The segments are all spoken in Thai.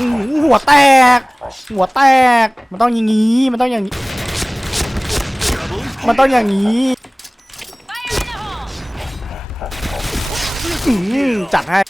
อื้อหือหัวแตก หัวแตก มันต้องอย่างนี้ มันต้องอย่างนี้ มันต้องอย่างนี้อื้อหือจัดให้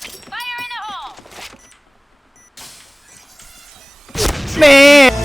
นี่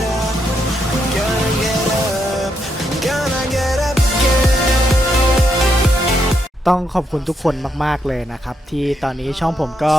ต้องขอบคุณทุกคนมาก ๆ เลยนะครับ ที่ตอนนี้ช่องผมก็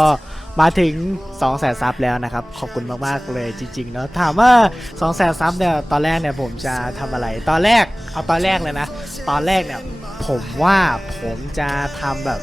มาถึง 2 0 0 0 0 0ซับแล้วนะครับ ขอบคุณมากๆเลยจริงๆเนาะถามว่า 2 0 0 0 0 0ซับเนี่ยตอนแรกเนี่ยผมจะทำอะไร ตอนแรกเอาตอนแรกเลยนะ ตอนแรกเนี่ยผมว่าผมจะทำแบบ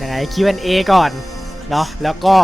ยังไง Q&A ก่อนเนาะแล้วก็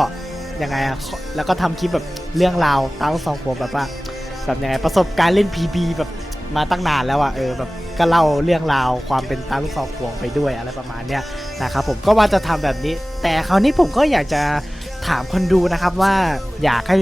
ยังไงอะแล้วก็ทำคลิปแบบเรื่องราวตามสองผมแบบว่าแบบยังไงประสบการณ์เล่น PB แบบมาตั้งนานแล้วอะเออแบบก็เล่าเรื่องราวความเป็นตาลูกซองควงไปด้วยอะไรประมาณเนี้ยนะครับผมก็ว่าจะทำแบบนี้ แต่คราวนี้ผมก็อยากจะ ถามคนดูนะครับว่าอยากให้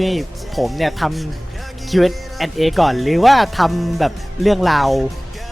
ผมเนี่ยทำ Q&A ก่อน หรือว่าทำแบบเรื่องราว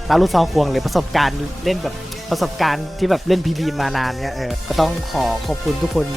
ตาลูกซองควงหรือประสบการณ์เล่นแบบประสบการณ์ที่แบบเล่น PB มานานเนี่ยเออก็ต้องขอขอบคุณทุกคน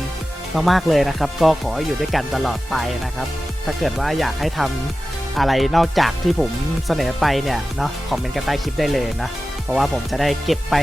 มากๆเลยนะครับ ก็ขออยู่ด้วยกันตลอดไปนะครับ ถ้าเกิดว่าอยากให้ทำอะไรนอกจากที่ผมเสนอไปเนี่ยเนาะคอมเมนต์กันใต้คลิปได้เลยนะ เพราะว่าผมจะได้เก็บไป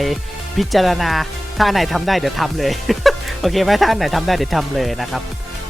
พิจารณาถ้าไหนทำได้เดี๋ยวทำเลย โอเคไหมถ้าอันไหนทำได้เดี๋ยวทำเลยนะครับ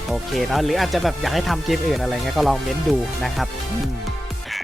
โอเคเนาะหรืออาจจะแบบอยากให้ทำเกมอื่นอะไรเงี้ยก็ลองเม้นดูนะครับ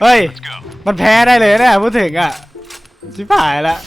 เฮ้ย มันแพ้ได้เลยเนี่ยพูดถึงอะชิบหายละ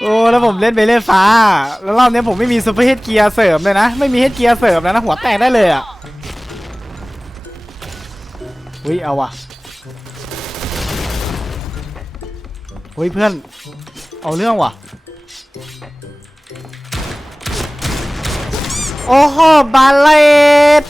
โอ้แล้วผมเล่นไปเล่นฟ้า แล้วรอบนี้ผมไม่มีซูเปอร์เฮดเกียร์เสริมเลยนะ ไม่มีเฮดเกียร์เสริมแล้วนะ หัวแตกได้เลยอะอุ้ยเอาว่ะเฮ้ยเพื่อน เอาเรื่องว่ะ โอ้โหบาเลต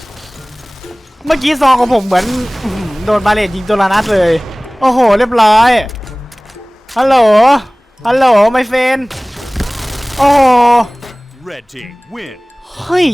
เมื่อกี้ซองของผมเหมือนอื้อหือโดนบาเลตยิงตัวละนัดเลย โอ้โห เรียบร้อย ฮัลโหล ฮัลโหลไมเฟน โอ้โห Red team win. เฮ้ย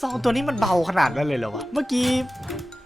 ซองตัวนี้มันเบาขนาดนั้นเลยเหรอวะ เมื่อกี้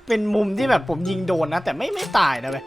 เป็นมุมที่แบบผมยิงโดนนะ แต่ไม่ไม่ตายนะเว้ย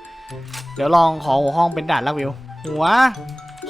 เดี๋ยวลองขอหัวห้องเป็นด่านลักวิว หัว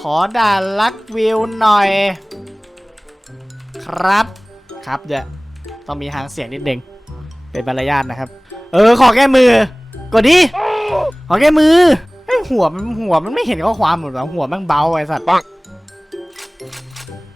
ขอด่านลักวิวหน่อย ครับ ครับเดี๋ยวต้องมีหางเสียงนิดนึงเป็นบรรยาทนะครับ เออขอแก้มือกดดิขอแก้มือไอยหัวมันหัวมันไม่เห็นข้อความหมดวะหัวแมันเบาไอ้สัตว์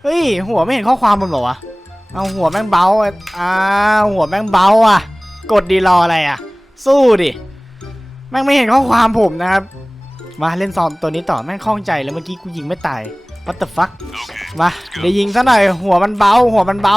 เฮ้ยหัวไม่เห็นข้อความมันเหรอวะเอาหัวแม่งเบาอะอ่าหัวแม่งเบาอะ กดดีรออะไรอะ สู้ดิ แม่งไม่เห็นข้อความผมนะครับ มาเล่นซอมตัวนี้ต่อแม่งคล่องใจแล้วเมื่อกี้กูยิงไม่ตาย what the fuck มาเดี๋ยวยิงซะหน่อยหัวมันเบาหัวมันเบา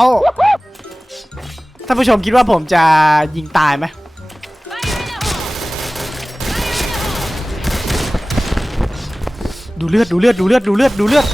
ท่านผู้ชมคิดว่าผมจะยิงตายไหมดูเลือดดูเลือดดูเลือดดูเลือดดูเลือด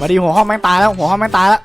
มาดีหัวห้องแม่งตายแล้วหัวห้องแม่งตายแล้ว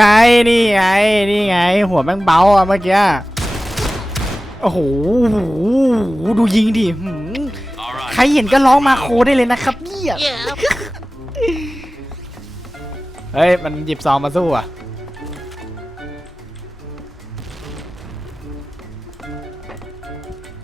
ไง นี่ไง นี่ไง หัวแม่งเบาอะเมื่อกี้ โอ้โห ดูยิงดิหืม All right. ใครเห็นก็ร้องมาโคได้เลยนะครับเนี่ยเฮ้ย มันหยิบซองมาสู้อะ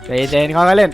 เจเจนเขาก็เล่น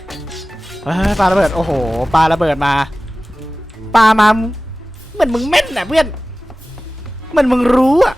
เฮ้ยปาระเบิด โอ้โหปาระเบิดมาปามา เหมือนมึงแม่นน่ะเพื่อน เหมือนมึงรู้อะ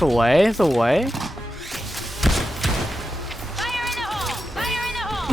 สวยสวย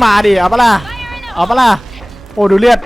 มาดิเอาปะล่ะเอาปะล่ะโอ้ดูเลือด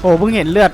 โอ้เพิ่งเห็นเลือด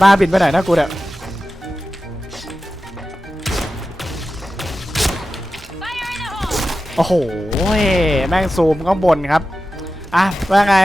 บ้าบินไปไหนนะกูเนี่ยโอ้โหแม่งซูมข้างบนครับ อะว่าไง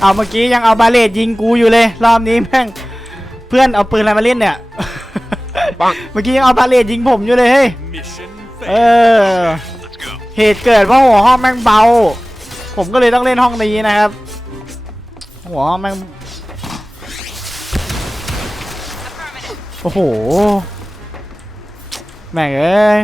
เอาเมื่อกี้ยังเอาบาเลตยิงกูอยู่เลย รอบนี้แม่งเพื่อนเอาปืนอะไรมาเล่นเนี่ย เมื่อกี้ยังเอาบาเลตยิงผมอยู่เลยเฮ้ย Mission เอ failed. อ Let's go. เหตุเกิดเพราะหัวห้องแม่งเบา ผมก็เลยต้องเล่นห้องนี้นะครับ หัวห้องแม่งโอ้โห แม่งเอ้ย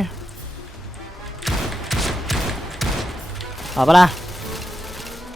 เอาปะล่ะ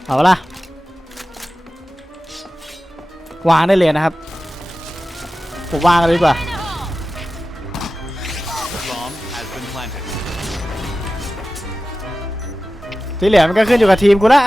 เอาปะล่ะวางได้เลยนะครับ ผมวางกันเลยดีกว่า ที่เหลือมันก็ขึ้นอยู่กับทีมกูละ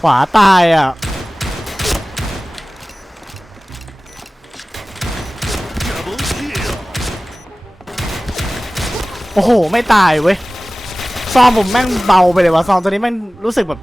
ขวาตายอะ โอ้โห ไม่ตายเว้ย ซองผมแม่งเบาไปเลยว่ะ ซองตัวนี้แม่งรู้สึกแบบ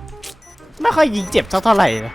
ไม่ค่อยยิงเจ็บสักเท่าไหร่นะ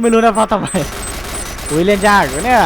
ไม่รู้นะเพราะทำไม อุ้ยเล่นยากอยู่เนี่ย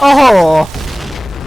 โอ้โห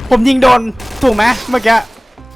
ผมยิงโดน ถูกไหมเมื่อกี้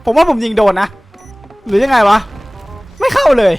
ผมว่าผมยิงโดนนะ หรือยังไงวะ ไม่เข้าเลย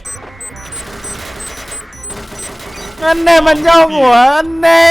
นั่นแน่มันย่อหัวนั่นแน่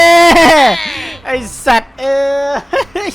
ไอสัตว์เอ้ย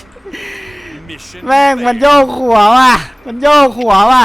Mission แม่งมันโยกหัวว่ะ มันโยกหัวว่ะ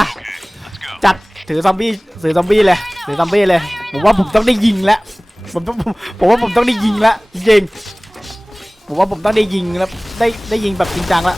จัด ถือซอมบี้ถือซอมบี้เลยถือซอมบี้เลยผมว่าผมต้องได้ยิงแล้วผมผมผมผมว่าผมต้องได้ยิงแล้วจริงผมว่าผมต้องได้ยิงแล้วได้ได้ยิงแบบจริงจังแล้ว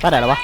ไปไหนแล้ววะ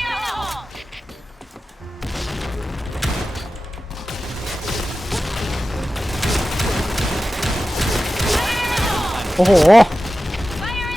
โอ้โห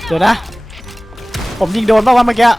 เดี๋ยวนะ ผมยิงโดนป่าวะเมื่อกี้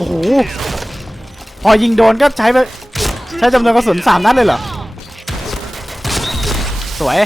อ้โห Double พอยิงโดนก็ใช้ไปใช้จำนวนกระสุนสามนัดเลยเหรอ สวย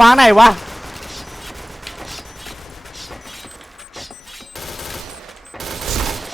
วางไหนวะ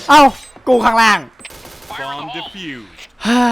เอ้า กูข้างล่าง bomb defused. ฮ่า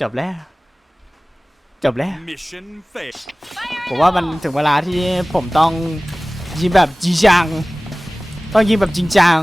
จบแล้ว จบแล้ว Mission failed. ผมว่ามันถึงเวลาที่ผมต้องยิงแบบจริงจัง ต้องยิงแบบจริงจัง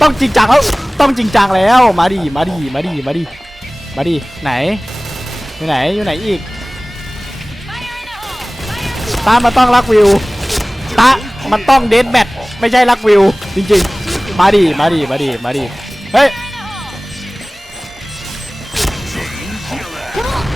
ต้องจริงจังแล้วต้องจริงจังแล้วมาดิมาดิมาดิมาดิมาดิไหนอยู่ไหนอยู่ไหนอีกตามันต้องรักวิวตามันต้องเดนแบทไม่ใช่รักวิว จริงๆ มาดิมาดิมาดิมาดิเฮ้ย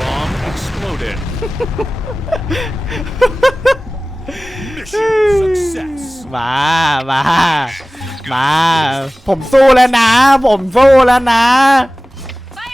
Bomb exploded. Mission success. มา มา มา ผมสู้แล้วนะ ผมสู้แล้วนะ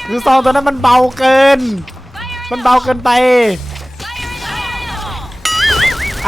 คือซองตัวนั้นมันเบาเกิน มันเบาเกินไป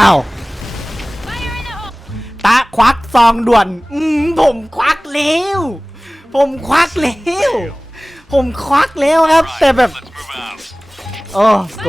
อ้าวตาควักซองด่วน อืมผมควักแล้วผมควักแล้วผมควักแล้วครับ แต่แบบ โอ้โก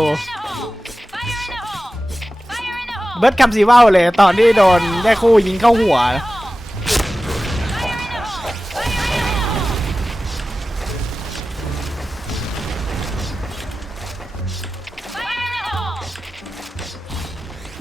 เบิร์ดคำสีว่าวเลย ตอนที่โดนแย่คู่ยิงเข้าหัว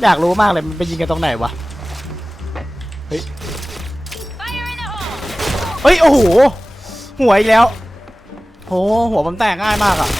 อยากรู้มากเลยมันไปยิงกันตรงไหนวะ เฮ้ย เฮ้ย โอ้โห หัวอีกแล้วโหหัวผมแตกง่ายมากอะ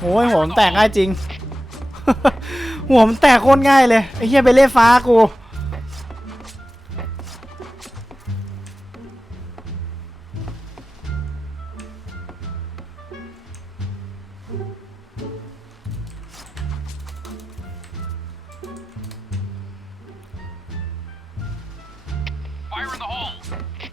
โอ้ยหัวผมแตกง่ายจริง หัวมันแตกโคตรง่ายเลยไอ้เหี้ยไปเล่ฟ้ากู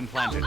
been planted.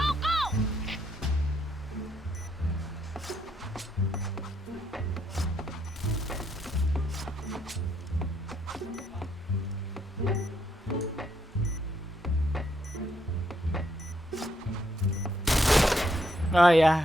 เอ้ยอะ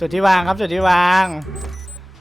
จุดที่วางครับจุดที่วาง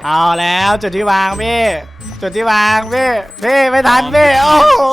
เอาแล้วจุดที่วางพี่ จุดที่วางพี่พี่ไม่ทันพี่โอ้โห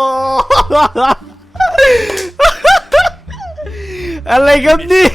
อะไรครับนี่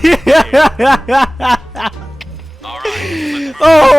โอ้โห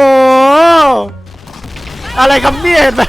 อะไรครับเนี่ยเห็นไหม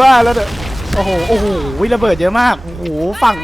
ว่าแล้วเด้อโอ้โหโอ้โหระเบิดเยอะมาก โอ้โหฝั่ง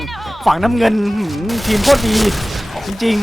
ฝั่งน้ำเงินหืมทีมโคตรดี จริง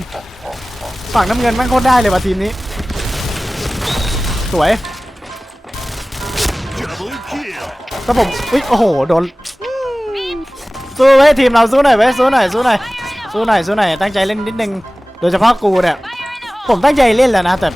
ๆ ฝั่งน้ำเงินแม่งโคตรได้เลยว่ะทีมนี้ สวย Double kill. ถ้าผมอุ้ยโอ้โหโดนสู้ไว้ยทีมเราสู้หน่อยไว้ยสู้หน่อยสู้หน่อย สู้หน่อยสู้หน่อยตั้งใจเล่นนิดนึง โดยเฉพาะกูเนี่ย ผมตั้งใจเล่นแล้วนะ แต่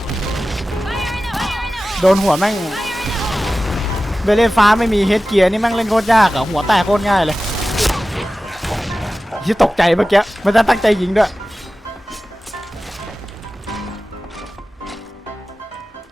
โดนหัวแม่งเบลเล่นฟ้าไม่มีเฮดเกียร์นี่แม่งเล่นโคตรยากอะหัวแตกโคตรง่ายเลยที่ตกใจเมื่อกี้ไม่ได้ตั้งใจยิงด้วย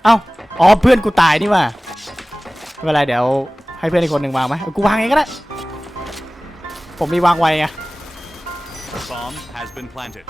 เอ้าอ๋อเพื่อนกูตายนี่ว่าไม่เป็นไรเดี๋ยวให้เพื่อนอีกคนหนึ่งวางไหมกูวางเองก็ได้ ผมมีวางไวไง been planted.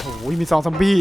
โอ้ยมีซองซอมบี้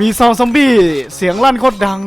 มีซองซอมบี้ เสียงลั่นโคตรดัง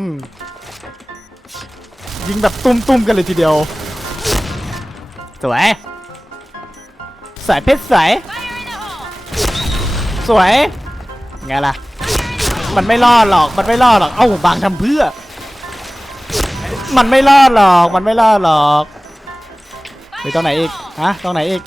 ยิงแบบตุ้มๆกันเลยทีเดียว สวย สายเพชรใสสวย ไงล่ะ มันไม่รอดหรอก มันไม่รอดหรอก เอ้าบางทำเพื่อ มันไม่รอดหรอก มันไม่รอดหรอกไปตรงไหนอีก ฮะตรงไหนอีก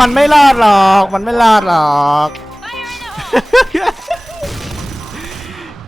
มันไม่รอดหรอก มันไม่รอดหรอก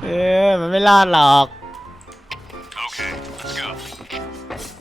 เออมันไม่รอดหรอก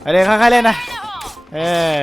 ไปเลยค่อยๆเล่นนะ เออ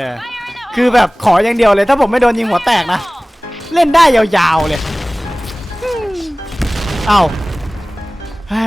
คือแบบขออย่างเดียวเลย ถ้าผมไม่โดนยิงหัวแตกนะ เล่นได้ยาวๆเลย เอ้า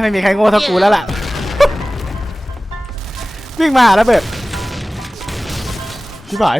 ไม่มีใครโง่เท่ากูแล้วล่ะ วิ่งมาแล้วเบิดพี่บ่าย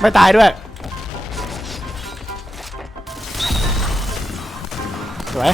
ไม่ตายด้วยสวย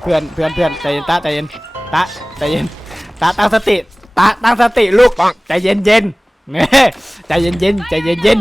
เพื่อนเพื่อนเพื่อนใจเย็นตาใจเย็นตาใจเย็นตาตั้งสติตาตั้งสติลูกใจเย็นเย็นเนี่ยใจเย็นเย็นใจเย็นเย็น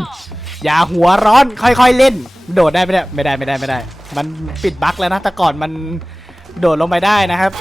อย่าหัวร้อนค่อยๆเล่น โดดได้ไหมเนี่ยไม่ได้ไม่ได้ไม่ได้ มันปิดบั๊กแล้วนะแต่ก่อนมัน โดดลงไปได้นะครับ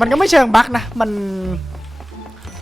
มันก็ไม่เชิงบั๊กนะ มัน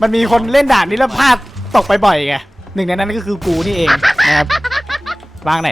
มันมีคนเล่นด่านนี้แล้วพลาดตกไปบ่อยไงหนึ่งในนั้นก็คือกูนี่เองนะครับวางไหน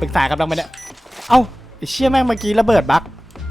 ปรึกษากับเราไหมเนี่ย เอ้าเชี่ยแม่งเมื่อกี้ระเบิดบั๊ก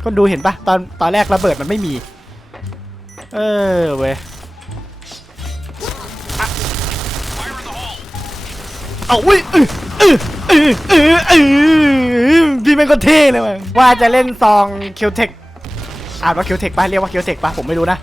คนดูเห็นปะตอนตอนแรกระเบิดมันไม่มี เออเว้ยอะเอาอุ้ย เออเออเออเออเออพี่แม่งก็เท่เลยว่ะว่าจะเล่นซองเคียวเทคอ่านว่าเคียวเทคป่ะเรียกว่าเคียวเทคป่ะผมไม่รู้นะ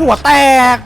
หัวแตก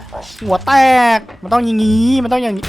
หัวแตก มันต้องอย่างงี้ มันต้องอย่างนี้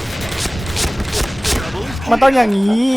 มันต้องอย่างนี้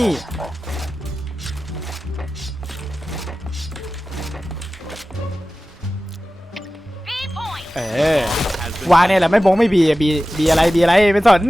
เออ Has been วาเนี่ยแหละไม่บงไม่บีบีบีอะไรบีอะไรเป็นสน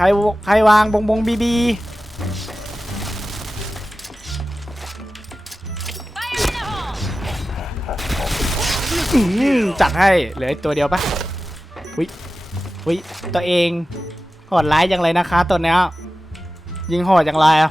ครใครวางบงบงบีบีจัดให้เหลือตัวเดียวปะวิวิตัวเองโหดร้ายจังเลยนะคะตัวเนี้ยยิงโหดจังไรอะ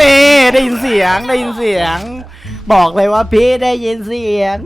นี่ได้ยินเสียงได้ยินเสียง บอกเลยว่าพี่ได้ยินเสียง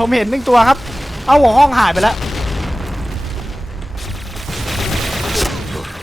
ผมเห็นหนึ่งตัวครับ เอาหัวห้องหายไปแล้ว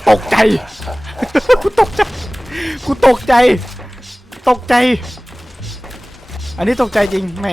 ตกใจ กูตกใจ กูตกใจ ตกใจ อันนี้ตกใจจริง แหม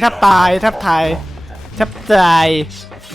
แทบตาย แทบตาย แทบตาย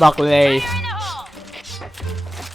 บอกเลย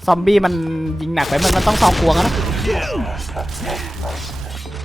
ซอมบี้มันยิงหนักไป มันมันต้องซองกวงนะ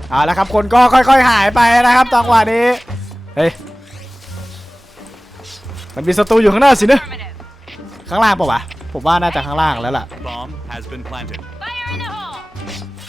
เอาละครับ คนก็ค่อย ๆ หายไปนะครับจังหวะนี้ เฮ้ย มันมีศัตรูอยู่ข้างหน้าสินะข้างล่างปะวะผมว่าน่าจะข้างล่างแล้วล่ะ bomb has been planted.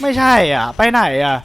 ไม่ใช่อะ ไปไหนอะ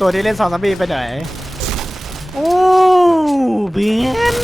ตัวที่เล่นสองซัมบี้ไปไหน โอ้เบียน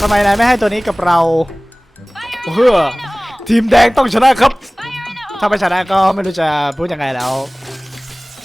ทำไมนายไม่ให้ตัวนี้กับเราเฮ้อทีมแดงต้องชนะครับ ถ้าไม่ชนะก็ไม่รู้จะพูดยังไงแล้ว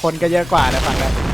คนก็เยอะกว่านะฝั่งนั้น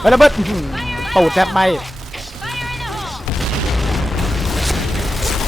ไประเบิดอื้อหือตูดแทบไหม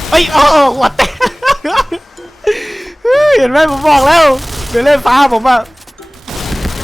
เอ้ยโอ้โอ้หัวแตกเฮ้ยเห็นไหมผมบอกแล้วเดี๋ยวเล่นฟ้าผมอะ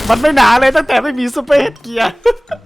มันไม่หนาเลยตั้งแต่ไม่มีสเปซเกียร์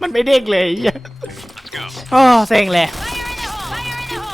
มันไม่เด้งเลยไอ้เหี้ย Let's go. โอ้เซ็งเลย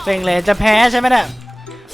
เซ็งเลยจะแพ้ใช่ไหมเนี่ย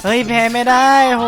เฮ้ยแพ้ไม่ได้โห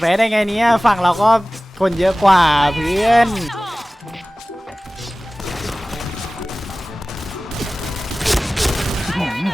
แพ้ได้ไงเนี่ยฝั่งเราก็คนเยอะกว่าเพื่อน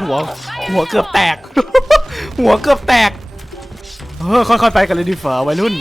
หืมหัว หัวเกือบแตก หัวเกือบแตก เออค่อยๆไปกันเลยดีฝ่าวัยรุ่น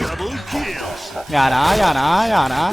Double kill. อย่านะอย่านะอย่านะ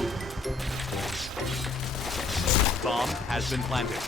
Bomb has been planted.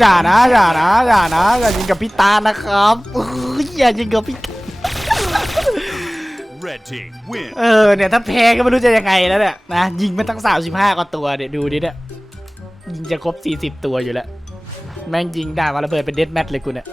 อย่านะอย่านะอย่านะอย่ายิงกับพี่ตานะครับเอ้ยอย่ายิงกับพี่ Red team win. เออเนี่ยถ้าแพ้ก็ไม่รู้จะยังไงแล้วเนี่ยนะยิงมาตั้ง35กว่าตัวเนี่ยดูดิเนี่ยยิงจะครบ40ตัวอยู่แล้ว แม่งยิงได้มาระเบิดเป็นเดดแมทเลยกูเนี่ย